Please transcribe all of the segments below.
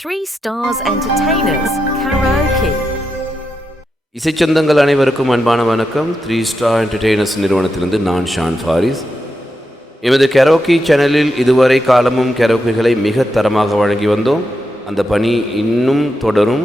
Three Stars Entertainers Karaoke. இசைச்சந்தங்கள் அனைவருக்கும் அன்பான வணக்கம். த்ரீ ஸ்டார் என்டர்டெய்னர்ஸ் நிறுவனத்திலிருந்து நான் ஷான் ஃபாரிஸ். எமது கெரோக்கி சேனலில் இதுவரை காலமும் கெரோக்கிகளை மிக தரமாக வழங்கி வந்தோம். அந்த பணி இன்னும் தொடரும்.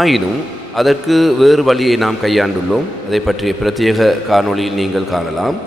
ஆயினும் அதற்கு வேறு வழியை நாம் கையாண்டுள்ளோம். அதை பற்றிய பிரத்யேக காணொளியில் நீங்கள் காணலாம்.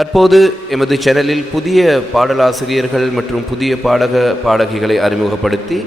தற்போது எமது சேனலில் புதிய பாடலாசிரியர்கள் மற்றும் புதிய பாடக பாடகிகளை அறிமுகப்படுத்தி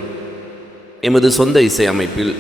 எமது சொந்த இசை அமைப்பில்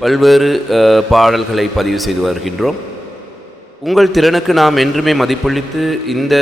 பல்வேறு பாடல்களை பதிவு செய்து வருகின்றோம். உங்கள் திறனுக்கு நாம் என்றுமே மதிப்பளித்து இந்த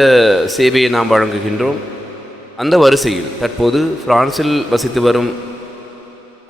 சேவையை நாம் வழங்குகின்றோம். அந்த வரிசையில் தற்போது பிரான்சில் வசித்து வரும்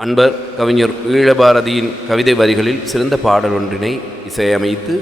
அன்பர் கவிஞர் ஈழபாரதியின் கவிதை வரிகளில் சிறந்த பாடல் ஒன்றினை இசையமைத்து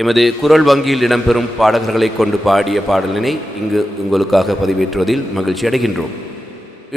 எமது குரல் வங்கியில் இடம்பெறும் பாடகர்களை கொண்டு பாடிய பாடலினை இங்கு உங்களுக்காக பதிவேற்றுவதில் மகிழ்ச்சி அடைகின்றோம்.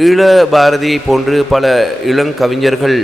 ஈழ பாரதியை போன்று பல இளங்கவிஞர்கள்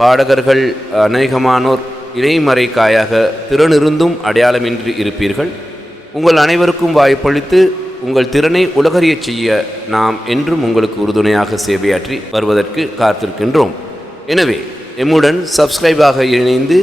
பாடகர்கள் அநேகமானோர் இணைமறைக்காயாக திறனிருந்தும் அடையாளமின்றி இருப்பீர்கள். உங்கள் அனைவருக்கும் வாய்ப்பளித்து உங்கள் திறனை உலகறியச் செய்ய நாம் என்றும் உங்களுக்கு உறுதுணையாக சேவையாற்றி வருவதற்கு காத்திருக்கின்றோம். எனவே எம்முடன் சப்ஸ்கிரைபாக இணைந்து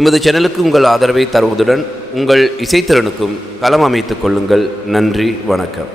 எமது சேனலுக்கு உங்கள் ஆதரவை தருவதுடன் உங்கள் இசைத்திறனுக்கும் களம் அமைத்துக் கொள்ளுங்கள். நன்றி வணக்கம்.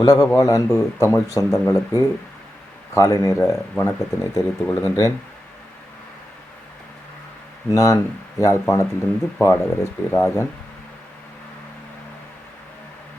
உலக வாழ் அன்பு தமிழ் சொந்தங்களுக்கு காலை நேர வணக்கத்தினை தெரிவித்துக் கொள்கின்றேன். நான் யாழ்ப்பாணத்திலிருந்து பாடகர் எஸ் பி ராஜன்.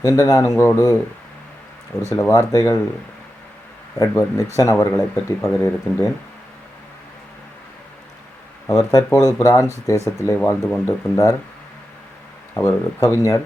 இன்று நான் உங்களோடு ஒரு சில வார்த்தைகள் எட்வர்ட் நிக்சன் அவர்களை பற்றி பகிர இருக்கின்றேன் அவர் தற்பொழுது பிரான்ஸ் தேசத்திலே வாழ்ந்து கொண்டிருக்கின்றார். அவர் ஒரு கவிஞர்.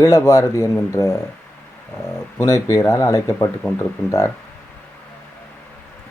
ஈழபாரதி என்கின்ற புனை பெயரால் அழைக்கப்பட்டு கொண்டிருக்கின்றார்.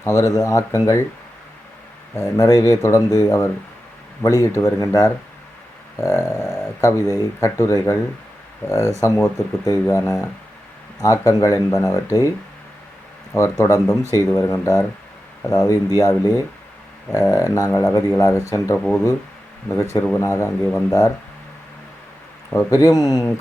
அவரது ஆக்கங்கள் நிறைவே நிறையவே தொடர்ந்து அவர் வெளியிட்டு வருகின்றார். கவிதை கட்டுரைகள் சமூகத்திற்கு தேவையான ஆக்கங்கள் என்பனவற்றை அவர் தொடர்ந்தும் செய்து வருகின்றார். அதாவது இந்தியாவிலே நாங்கள் அகதிகளாக சென்றபோது மிகச்சிறுவனாக அங்கே வந்தார். அவர் பெரிய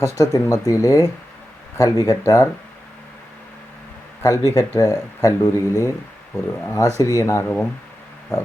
கஷ்டத்தின் மத்தியிலே கல்வி கற்றார். கல்வி கற்ற கல்லூரியிலே ஒரு ஆசிரியனாகவும்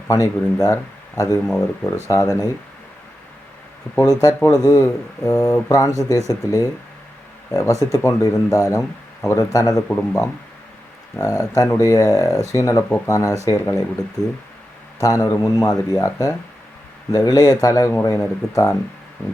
பணிபுரிந்தார். அதுவும் அவருக்கு ஒரு சாதனை. இப்பொழுது தற்பொழுது பிரான்சு தேசத்திலே வசித்து கொண்டு இருந்தாலும் அவர் தனது குடும்பம் தன்னுடைய சுயநலப்போக்கான செயல்களை விடுத்து தான் ஒரு முன்மாதிரியாக இந்த இளைய தலைமுறையினருக்கு தான்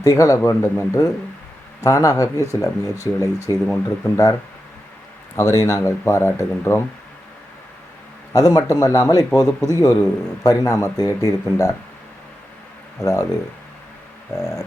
திகழ வேண்டும் என்று தானாகவே சில முயற்சிகளை செய்து கொண்டிருக்கின்றார். அவரை நாங்கள் பாராட்டுகின்றோம். அது மட்டுமல்லாமல் இப்போது புதிய ஒரு பரிணாமத்தை எட்டியிருக்கின்றார். அதாவது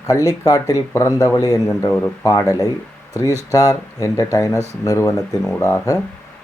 கள்ளிக்காட்டில் பிறந்தவளி என்கின்ற ஒரு பாடலை த்ரீ ஸ்டார் என்டர்டைனர்ஸ் நிறுவனத்தின் ஊடாக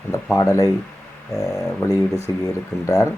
அந்த பாடலை வெளியீடு செய்ய இருக்கின்றார்.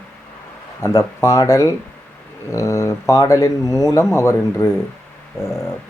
அந்த பாடல் பாடலின் மூலம் அவர் இன்று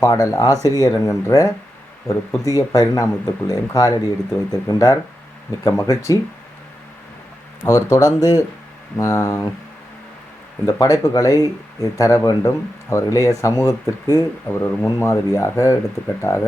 பாடல் ஆசிரியர் என்கின்ற ஒரு புதிய பரிணாமத்துக்குள்ளேயும் காலடி எடுத்து வைத்திருக்கின்றார். மிக்க மகிழ்ச்சி. அவர் தொடர்ந்து இந்த படைப்புகளை தர வேண்டும். அவர் இளைய சமூகத்திற்கு அவர் ஒரு முன்மாதிரியாக எடுத்துக்காட்டாக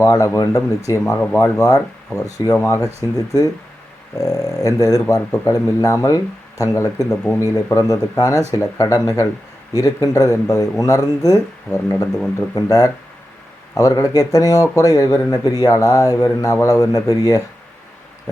வாழ வேண்டும். நிச்சயமாக வாழ்வார். அவர் சுயமாக சிந்தித்து எந்த எதிர்பார்ப்புகளும் இல்லாமல் தங்களுக்கு இந்த பூமியிலே பிறந்ததுக்கான சில கடமைகள் இருக்கின்றது என்பதை உணர்ந்து அவர் நடந்து கொண்டிருக்கின்றார். அவர்களுக்கு எத்தனையோ குறை இவர் என்ன பெரிய ஆளா இவர் என்ன அவ்வளவு என்ன பெரிய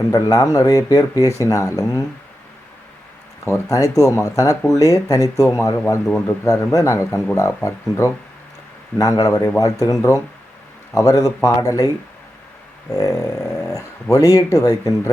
என்றெல்லாம் நிறைய பேர் பேசினாலும் அவர் தனித்துவமாக தனக்குள்ளே தனித்துவமாக வாழ்ந்து கொண்டிருக்கிறார் என்பதை நாங்கள் கண்கூடாக பார்க்கின்றோம். நாங்கள் அவரை வாழ்த்துகின்றோம். அவரது பாடலை வெளியிட்டு வைக்கின்ற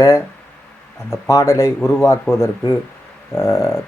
அந்த பாடலை உருவாக்குவதற்கு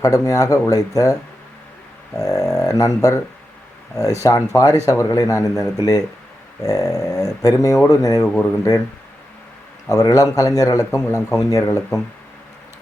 கடுமையாக உழைத்த நண்பர் ஷான் ஃபாரிஸ் அவர்களை நான் இந்த இடத்திலே பெருமையோடு நினைவு கூறுகின்றேன். அவர் இளம் கலைஞர்களுக்கும் இளம் கவிஞர்களுக்கும்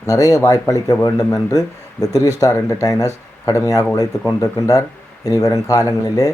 நிறைய வாய்ப்பளிக்க வேண்டும் என்று இந்த த்ரீ ஸ்டார் என்டர்டைனர்ஸ் கடுமையாக உழைத்து கொண்டிருக்கின்றார். இனி வரும் காலங்களிலே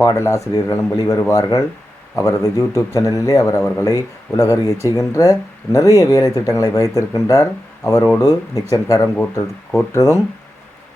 பாடலாசிரியர்களும் வெளிவருவார்கள். அவரது யூடியூப் சேனலிலே அவர் அவர்களை உலகறிய செய்கின்ற நிறைய வேலை திட்டங்களை வைத்திருக்கின்றார். அவரோடு நிக்சன் கரம் கூற்று கூற்றுதும்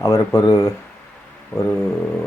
அவருக்கு ஒரு ஒரு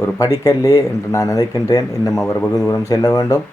ஒரு படிக்கல்லே என்று நான் நினைக்கின்றேன். இன்னும் அவர் வெகு தூரம் செல்ல வேண்டும்.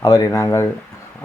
அவரை நாங்கள்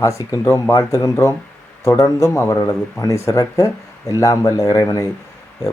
ஆசிக்கின்றோம் வாழ்த்துகின்றோம். தொடர்ந்தும் அவர்களது பணி சிறக்க எல்லாம் வல்ல இறைவனை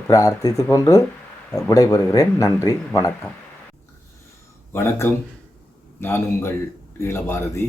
பிரார்த்தித்து கொண்டு விடைபெறுகிறேன். நன்றி வணக்கம். வணக்கம். நான் உங்கள் நீலபாரதி.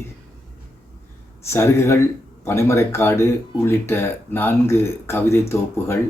சருகுகள் பனைமரைக்காடு உள்ளிட்ட நான்கு கவிதை தொகுப்புகள்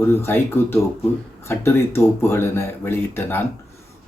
ஒரு ஹைக்கு தொகுப்பு கட்டுரை தொகுப்புகள் என வெளியிட்ட நான்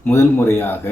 முதல் முறையாக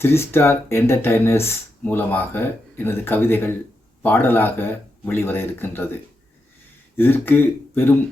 த்ரீ ஸ்டார் என்டர்டைனர்ஸ் மூலமாக எனது கவிதைகள் பாடலாக வெளிவர இருக்கின்றது. இதற்கு பெரும்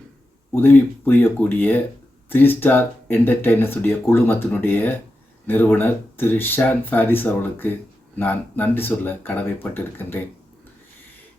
உதவி புரியக்கூடிய த்ரீ ஸ்டார் என்டர்டைனர்ஸுடைய குழுமத்தினுடைய நிறுவனர் திரு ஷான் ஃபாரிஸ் அவர்களுக்கு நான் நன்றி சொல்ல கடமைப்பட்டிருக்கின்றேன்.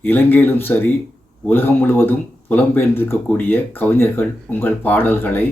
இலங்கையிலும் சரி உலகம் முழுவதும் புலம்பெயர்ந்திருக்கக்கூடிய கவிஞர்கள் உங்கள் பாடல்களை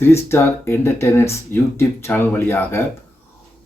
three star entertainers YouTube channel வழியாக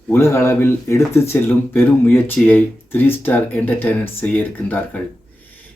உலக அளவில் எடுத்து செல்லும் பெரும் முயற்சியை த்ரீ ஸ்டார் என்டர்டைனர்ஸ் செய்ய இருக்கின்றார்கள்.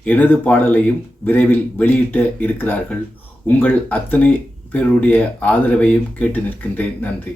எனது பாடலையும் விரைவில் வெளியிட்ட இருக்கிறார்கள். உங்கள் அத்தனை பேருடைய ஆதரவையும் கேட்டு நிற்கின்றேன். நன்றி.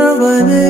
திறந்தவனே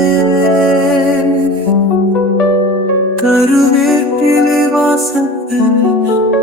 கருவேப்பிலை வாசத்தில்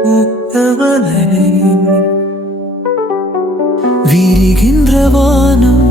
பூத்தவனே விரிகின்ற வானம்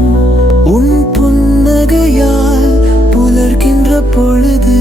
உன் புன்னகையால் புலர்கின்ற பொழுது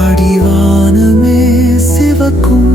அடிவானமே சிவக்கும்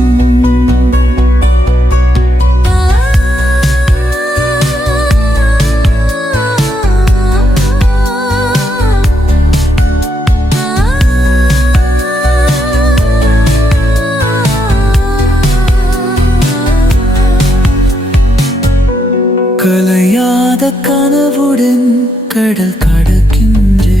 கலையாத கனவுடன் கடல் கடக்கின்றே.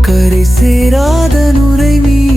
கரை சேராத நுரை நீ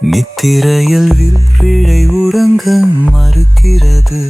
நித்திரையில் விழை உறங்க மறுக்கிறது.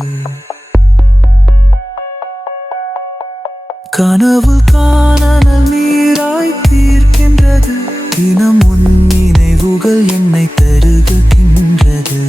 கனவு காணல் நீராய் தீர்க்கின்றது. தினம் உன் நினைவுகள் என்னை தருகின்றது